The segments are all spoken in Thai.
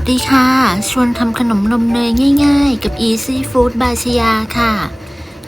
วัสดีค่ะ ชวนทำขนมนมเนยง่ายๆ กับ Easy Food บายชยาค่ะ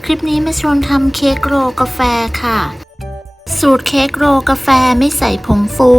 คลิปนี้มาชวนทำเค้กโรลกาแฟค่ะ สูตรเค้กโรลกาแฟไม่ใส่ผงฟู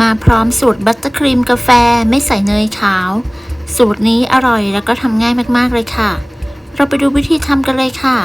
มาพร้อมสูตรบัตเตอร์ครีมกาแฟไม่ใส่เนยขาว สูตรนี้อร่อยแล้วก็ทำง่ายมากๆเลยค่ะ เราไปดูวิธีทำกันเลยค่ะ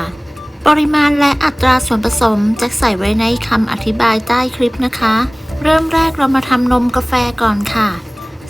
ปริมาณและอัตราส่วนผสมจะใส่ไว้ในคำอธิบายใต้คลิปนะคะ เริ่มแรกเรามาทำนมกาแฟก่อนค่ะ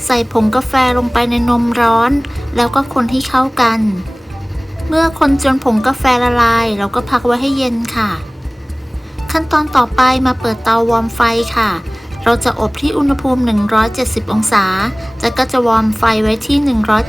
ใส่ผงกาแฟลงไปในนมร้อน แล้วก็คนให้เข้ากัน เมื่อคนจนผงกาแฟละลาย เราก็พักไว้ให้เย็นค่ะ ขั้นตอนต่อไปมาเปิดเตาวอร์มไฟค่ะ เราจะอบที่อุณหภูมิ 170 องศาจากก็จะวอร์มไฟไว้ที่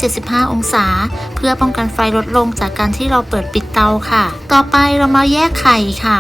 175 องศา เพื่อป้องกันไฟลดลงจากการที่เราเปิดปิดเตาค่ะ ต่อไปเรามาแยกไข่ค่ะ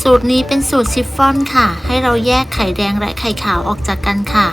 สูตรนี้เป็นสูตรชิฟฟ่อนค่ะ ให้เราแยกไข่แดงและไข่ขาวออกจากกันค่ะ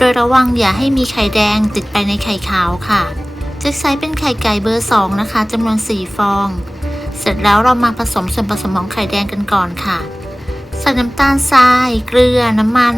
โดยระวังอย่าให้มีไข่แดงติดไปในไข่ขาวค่ะจะใช้เป็นไข่ไก่เบอร์ 2 นะคะจำนวน 4 ฟอง เสร็จแล้วเรามาผสมส่วนผสมของไข่แดงกันก่อนค่ะใส่น้ำตาลทราย เกลือ น้ำมัน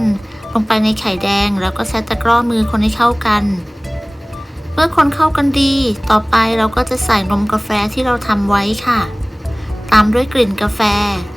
ลงไปในไข่แดง แล้วก็ใช้ตะกร้อมือคนให้เข้ากัน เมื่อคนเข้ากันดี ต่อไปเราก็จะใส่นมกาแฟที่เราทำไว้ค่ะ ตามด้วยกลิ่นกาแฟ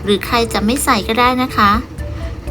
หรือใครจะไม่ใส่ก็ได้นะคะ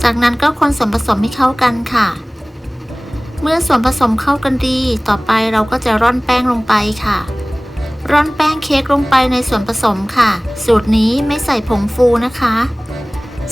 จากนั้นก็คนส่วนผสมให้เข้ากันค่ะ เมื่อส่วนผสมเข้ากันดี ต่อไปเราก็จะร่อนแป้งลงไปค่ะ ร่อนแป้งเค้กลงไปในส่วนผสมค่ะ สูตรนี้ไม่ใส่ผงฟูนะคะ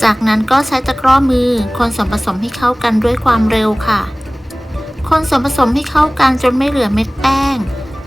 จากนั้นก็ใช้ตะกร้อมือ คนส่วนผสมให้เข้ากันด้วยความเร็วค่ะ คนส่วนผสมให้เข้ากันจนไม่เหลือเม็ดแป้ง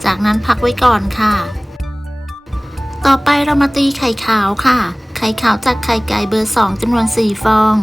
จากนั้นพักไว้ก่อนค่ะ ต่อไปเรามาตีไข่ขาวค่ะ ไข่ขาวจากไข่ไก่เบอร์ 2จำนวน 4 ฟอง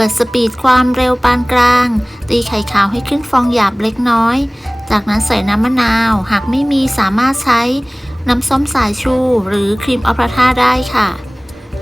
เปิดสปีดความเร็วปานกลาง ตีไข่ขาวให้ขึ้นฟองหยาบเล็กน้อย จากนั้นใส่น้ำมะนาว หากไม่มีสามารถใช้น้ำส้มสายชู หรือครีมออปราธาได้ค่ะ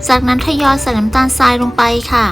จากนั้นทยอยใส่น้ำตาลทรายลงไปค่ะ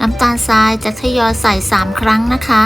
น้ำตาลทรายจะทยอยใส่ 3 ครั้งนะคะ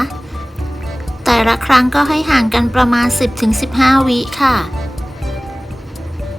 แต่ละครั้งก็ให้ห่างกันประมาณ 10-15 วิค่ะ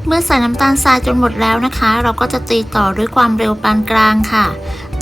เมื่อใส่น้ำตาลทรายจนหมดแล้วนะคะ เราก็จะตีต่อด้วยความเร็วปานกลางค่ะ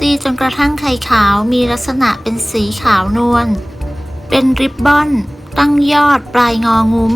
ตีจนกระทั่งไข่ขาวมีลักษณะเป็นสีขาวนวล เป็นริบบอน ตั้งยอดปลายงองุ้ม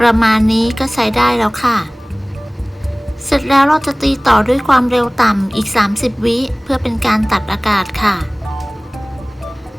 ประมาณนี้ก็ใช้ได้แล้วค่ะ เสร็จแล้วเราจะตีต่อด้วยความเร็วต่ำอีก 30 วิเพื่อเป็นการตัดอากาศค่ะ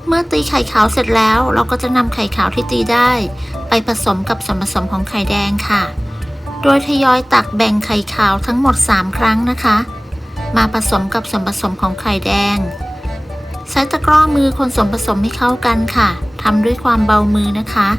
เมื่อตีไข่ขาวเสร็จแล้วเราก็จะนำไข่ขาวที่ตีได้ ไปผสมกับส่วนผสมของไข่แดงค่ะ โดยทยอยตักแบ่งไข่ขาวทั้งหมด 3 ครั้งนะคะ มาผสมกับส่วนผสมของไข่แดง ใช้ตะกร้อมือคนส่วนผสมให้เข้ากันค่ะทำด้วยความเบามือนะคะ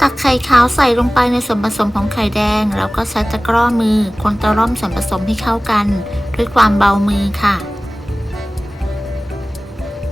ตักไข่ขาวใส่ลงไปในส่วนผสมของไข่แดง แล้วก็ใช้ตะกร้อมือคนตะล่อมส่วนผสมให้เข้ากัน ด้วยความเบามือค่ะ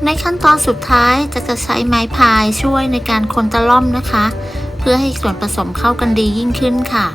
ในขั้นตอนสุดท้ายจะจะใช้ไม้พายช่วยในการคนตะล่อมนะคะ เพื่อให้ส่วนผสมเข้ากันดียิ่งขึ้นค่ะ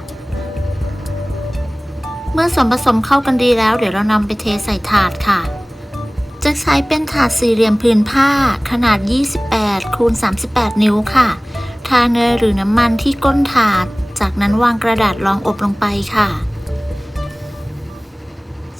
เมื่อส่วนผสมเข้ากันดีแล้ว เดี๋ยวเรานำไปเทใส่ถาดค่ะ จะใช้เป็นถาดสี่เหลี่ยมผืนผ้าขนาด 28 คูณ 38 นิ้วค่ะ ทาเนยหรือน้ำมันที่ก้นถาด จากนั้นวางกระดาษรองอบลงไปค่ะ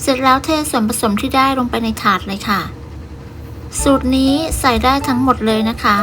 เสร็จแล้วเทส่วนผสมที่ได้ลงไปในถาดเลยค่ะ สูตรนี้ใส่ได้ทั้งหมดเลยนะคะ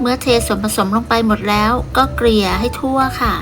เมื่อเทส่วนผสมลงไปหมดแล้วก็เกลี่ยให้ทั่วค่ะ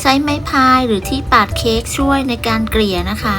ใช้ไม้พายหรือที่ปาดเค้กช่วยในการเกลี่ยนะคะ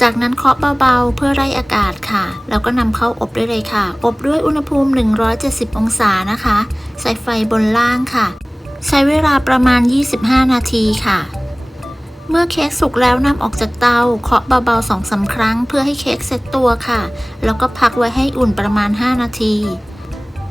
จากนั้นเคาะเบาๆ เพื่อไล่อากาศค่ะ แล้วก็นำเข้าอบได้เลยค่ะ อบด้วยอุณหภูมิ 170 องศานะคะ ใส่ไฟบนล่างค่ะ ใช้เวลาประมาณ 25 นาทีค่ะเมื่อเค้กสุกแล้วนำออกจากเตาเคาะเบาๆ2-3ครั้ง เพื่อให้เค้กเซ็ตตัวค่ะ แล้วก็พักไว้ให้อุ่นประมาณ 5 นาที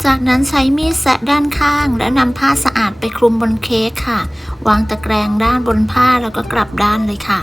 จากนั้นใช้มีดแซะด้านข้าง และนำผ้าสะอาดไปคลุมบนเค้กค่ะ วางตะแกรงด้านบนผ้าแล้วก็กลับด้านเลยค่ะ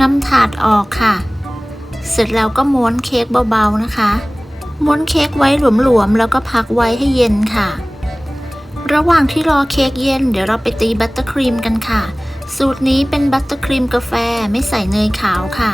นำถาดออกค่ะ เสร็จแล้วก็ม้วนเค้กเบาๆนะคะ ม้วนเค้กไว้หลวมๆแล้วก็พักไว้ให้เย็นค่ะ ระหว่างที่รอเค้กเย็น เดี๋ยวเราไปตีบัตเตอร์ครีมกันค่ะ สูตรนี้เป็นบัตเตอร์ครีมกาแฟไม่ใส่เนยขาวค่ะ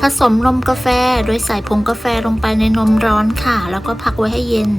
ผสมนมกาแฟโดยใส่ผงกาแฟลงไปในนมร้อนค่ะ แล้วก็พักไว้ให้เย็น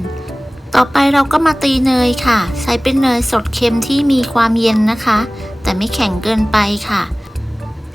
ต่อไปเราก็มาตีเนยค่ะ ใช้เป็นเนยสดเค็มที่มีความเย็นนะคะ แต่ไม่แข็งเกินไปค่ะ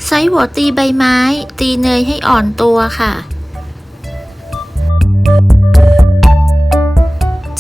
ใช้หัวตีใบไม้ ตีเนยให้อ่อนตัวค่ะ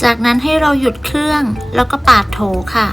จากนั้นให้เราหยุดเครื่องแล้วก็ปาดโถค่ะ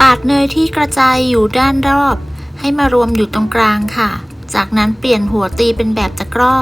ปาดเนยที่กระจายอยู่ด้านรอบ ให้มารวมอยู่ตรงกลางค่ะ จากนั้นเปลี่ยนหัวตีเป็นแบบตะกร้อ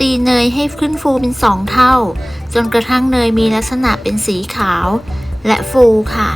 ตีเนยให้ขึ้นฟูเป็นสองเท่า จนกระทั่งเนยมีลักษณะเป็นสีขาว และฟูค่ะ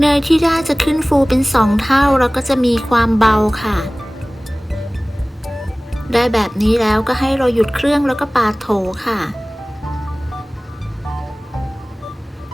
เนยที่ได้จะขึ้นฟูเป็นสองเท่า แล้วก็จะมีความเบาค่ะ ได้แบบนี้แล้วก็ให้เราหยุดเครื่องแล้วก็ปาโถค่ะ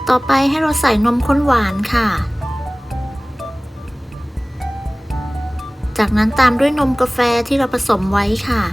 ต่อไปให้เราใส่นมข้นหวานค่ะ จากนั้นตามด้วยนมกาแฟที่เราผสมไว้ค่ะ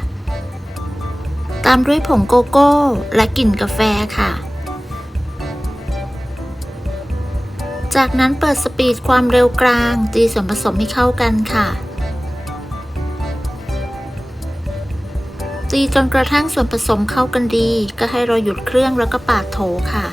ตามด้วยผงโกโก้และกลิ่นกาแฟค่ะ จากนั้นเปิดสปีดความเร็วกลางตีส่วนผสมให้เข้ากันค่ะตีจนกระทั่งส่วนผสมเข้ากันดี ก็ให้เราหยุดเครื่องแล้วก็ปาดโถค่ะ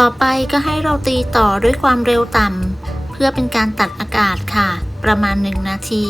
ต่อไปก็ให้เราตีต่อด้วยความเร็วต่ำเพื่อเป็นการตัดอากาศค่ะ ประมาณ 1 นาที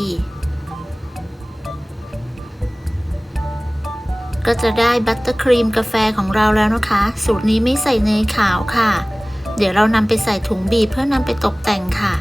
ก็จะได้บัตเตอร์ครีมกาแฟของเราแล้วนะคะ สูตรนี้ไม่ใส่เนยขาวค่ะ เดี๋ยวเรานำไปใส่ถุงบีบเพื่อนำไปตกแต่งค่ะ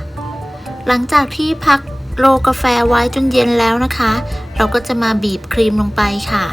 หลังจากที่พักโรกาแฟไว้จนเย็นแล้วนะคะ เราก็จะมาบีบครีมลงไปค่ะ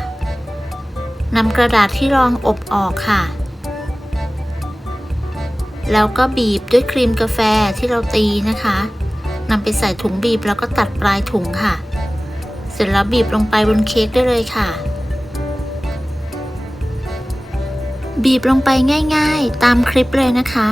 นำกระดาษที่รองอบออกค่ะ แล้วก็บีบด้วยครีมกาแฟที่เราตีนะคะนำไปใส่ถุงบีบแล้วก็ตัดปลายถุงค่ะ เสร็จแล้วบีบลงไปบนเค้กได้เลยค่ะ บีบลงไปง่ายๆ ตามคลิปเลยนะคะ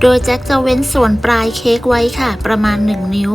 โดยแจ็คจะเว้นส่วนปลายเค้กไว้ค่ะ ประมาณ 1 นิ้ว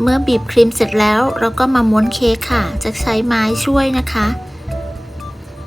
เมื่อบีบครีมเสร็จแล้วเราก็มาม้วนเค้กค่ะจะใช้ไม้ช่วยนะคะ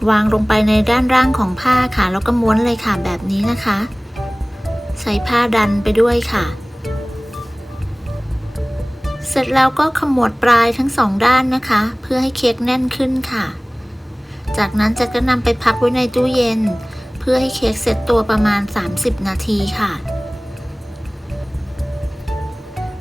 วางลงไปในด้านล่างของผ้าค่ะ แล้วก็ม้วนเลยค่ะแบบนี้นะคะใช้ผ้าดันไปด้วยค่ะ เสร็จแล้วก็ขมวดปลายทั้งสองด้านนะคะ เพื่อให้เค้กแน่นขึ้นค่ะ จากนั้นจะก็นำไปพักไว้ในตู้เย็น เพื่อให้เค้กเสร็จตัวประมาณ 30 นาทีค่ะ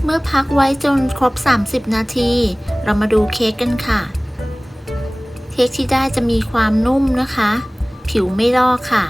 เมื่อพักไว้จนครบ 30 นาที เรามาดูเค้กกันค่ะ เค้กที่ได้จะมีความนุ่มนะคะ ผิวไม่ลอกค่ะ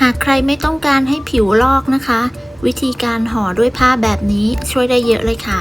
หากใครไม่ต้องการให้ผิวลอกนะคะ วิธีการห่อด้วยผ้าแบบนี้ช่วยได้เยอะเลยค่ะ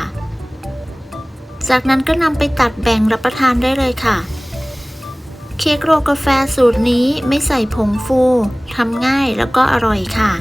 จากนั้นก็นำไปตัดแบ่งรับประทานได้เลยค่ะ เค้กโรกาแฟสูตรนี้ไม่ใส่ผงฟูทำง่ายแล้วก็อร่อยค่ะ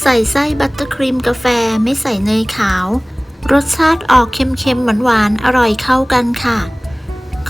ใส่ไส้บัตเตอร์ครีมกาแฟไม่ใส่เนยขาว รสชาติออกเค็มๆหวานๆอร่อยเข้ากันค่ะ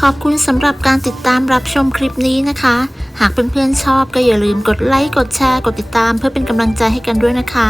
ขอบคุณสำหรับการติดตามรับชมคลิปนี้นะคะ หากเพื่อนๆชอบก็อย่าลืมกดไลค์กดแชร์กดติดตามเพื่อเป็นกำลังใจให้กันด้วยนะคะ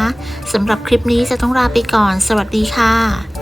สำหรับคลิปนี้จะต้องลาไปก่อน สวัสดีค่ะ